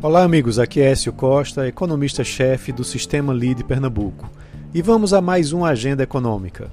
Olá, amigos. Aqui é Écio Costa, economista-chefe do Sistema Lead Pernambuco. E vamos a mais uma agenda econômica.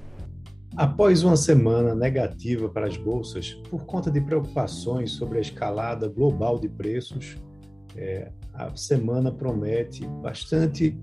Após uma semana negativa para as bolsas, por conta de preocupações sobre a escalada global de preços, é, a semana promete bastante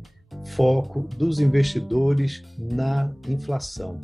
foco dos investidores na inflação.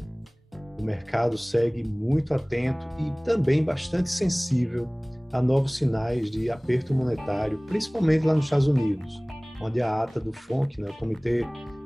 O mercado segue muito atento e também bastante sensível a novos sinais de aperto monetário, principalmente lá nos Estados Unidos, onde a ata do FONC, né, o Comitê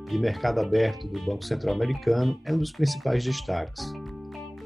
de Mercado Aberto do Banco Central Americano, é um dos principais destaques.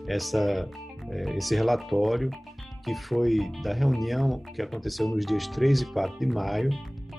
Essa, é, esse relatório, que foi da reunião que aconteceu nos dias 3 e 4 de maio,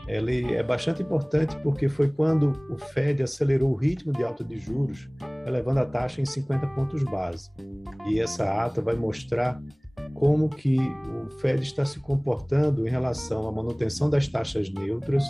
ele é bastante importante porque foi quando o Fed acelerou o ritmo de alta de juros, elevando a taxa em 50 pontos base. E essa ata vai mostrar como que o Fed está se comportando em relação à manutenção das taxas neutras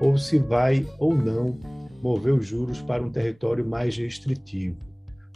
ou se vai ou não mover os juros para um território mais restritivo.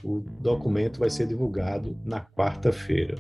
O documento vai ser divulgado na quarta-feira.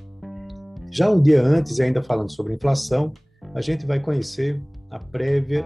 Já um dia antes, ainda falando sobre inflação, a gente vai conhecer a prévia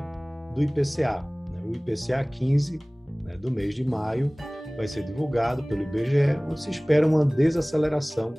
do IPCA. Né? O IPCA 15 né, do mês de maio vai ser divulgado pelo IBGE, onde se espera uma desaceleração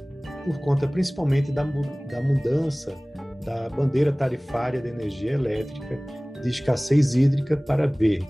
por conta principalmente da, da mudança da bandeira tarifária de energia elétrica de escassez hídrica para verde.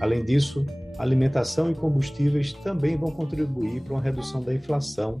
Além disso, alimentação e combustíveis também vão contribuir para uma redução da inflação,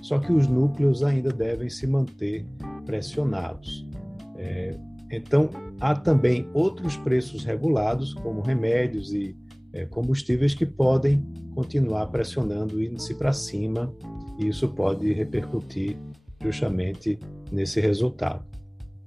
só que os núcleos ainda devem se manter pressionados. É, então, há também outros preços regulados, como remédios e é, combustíveis, que podem continuar pressionando o índice para cima e isso pode repercutir justamente nesse resultado.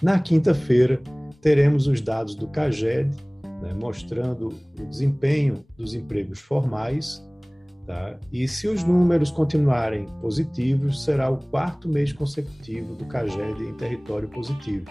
Na quinta-feira, teremos os dados do CAGED, né, mostrando o desempenho dos empregos formais, tá? e se os números continuarem positivos, será o quarto mês consecutivo do CAGED em território positivo.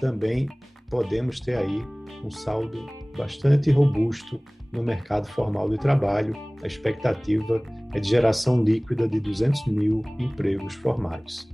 Também podemos ter aí um saldo bastante robusto no mercado formal de trabalho. A expectativa é de geração líquida de 200 mil empregos formais.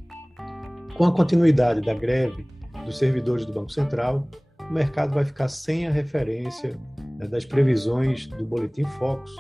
Com a continuidade da greve dos servidores do Banco Central, o mercado vai ficar sem a referência né, das previsões do Boletim Focus,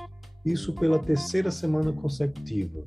isso pela terceira semana consecutiva.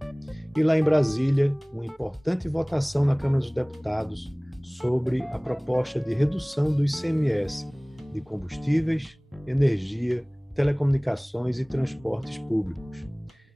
E lá em Brasília, uma importante votação na Câmara dos Deputados sobre a proposta de redução do ICMS de combustíveis, energia telecomunicações e transportes públicos.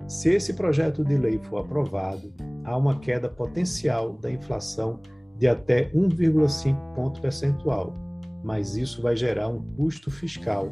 Se esse projeto de lei for aprovado, há uma queda potencial da inflação de até 1,5 ponto percentual, mas isso vai gerar um custo fiscal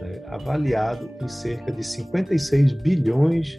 né, avaliado em cerca de 56 bilhões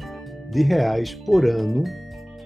de reais por ano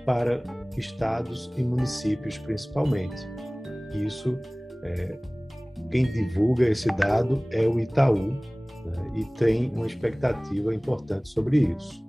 para estados e municípios principalmente. Isso, é, quem divulga esse dado é o Itaú, né, e tem uma expectativa importante sobre isso.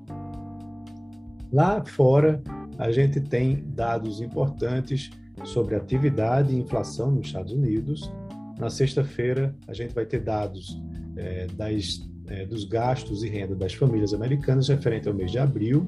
Lá fora, a gente tem dados importantes sobre atividade e inflação nos Estados Unidos. Na sexta-feira, a gente vai ter dados é, das, é, dos gastos e renda das famílias americanas referente ao mês de abril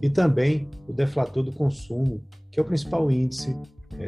e também o deflator do consumo, que é o principal índice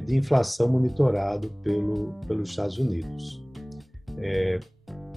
de inflação monitorado pelo, pelos Estados Unidos. É,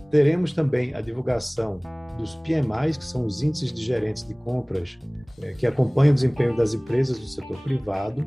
Teremos também a divulgação dos PMIs, que são os índices de gerentes de compras é, que acompanham o desempenho das empresas do setor privado.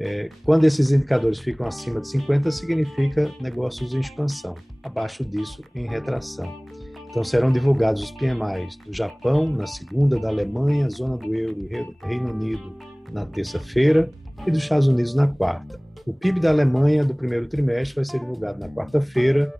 É, quando esses indicadores ficam acima de 50, significa negócios em expansão, abaixo disso, em retração. Então, serão divulgados os PMIs do Japão na segunda, da Alemanha, zona do euro e Reino Unido na terça-feira e dos Estados Unidos na quarta. O PIB da Alemanha do primeiro trimestre vai ser divulgado na quarta-feira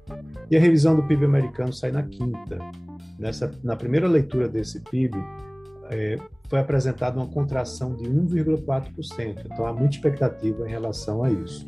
e a revisão do PIB americano sai na quinta. Nessa, na primeira leitura desse PIB, é, foi apresentada uma contração de 1,4%, então há muita expectativa em relação a isso.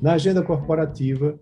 Na agenda corporativa,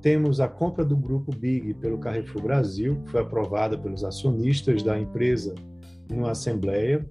temos a compra do grupo Big pelo Carrefour Brasil, que foi aprovada pelos acionistas da empresa numa assembleia.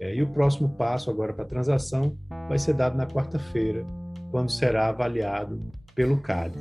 É, e o próximo passo agora para a transação vai ser dado na quarta-feira, quando será avaliado pelo CAD.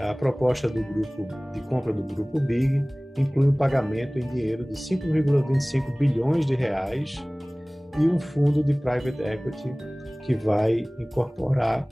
A proposta do grupo de compra do grupo Big inclui um pagamento em dinheiro de 5,25 bilhões de reais e um fundo de private equity que vai incorporar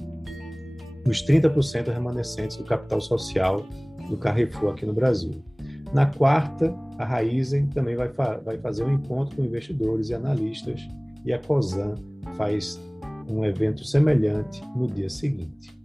os 30% remanescentes do capital social do Carrefour aqui no Brasil. Na quarta, a Raizen também vai, fa vai fazer um encontro com investidores e analistas e a COSAN faz um evento semelhante no dia seguinte.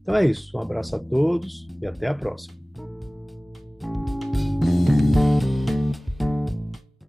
Então é isso. Um abraço a todos e até a próxima.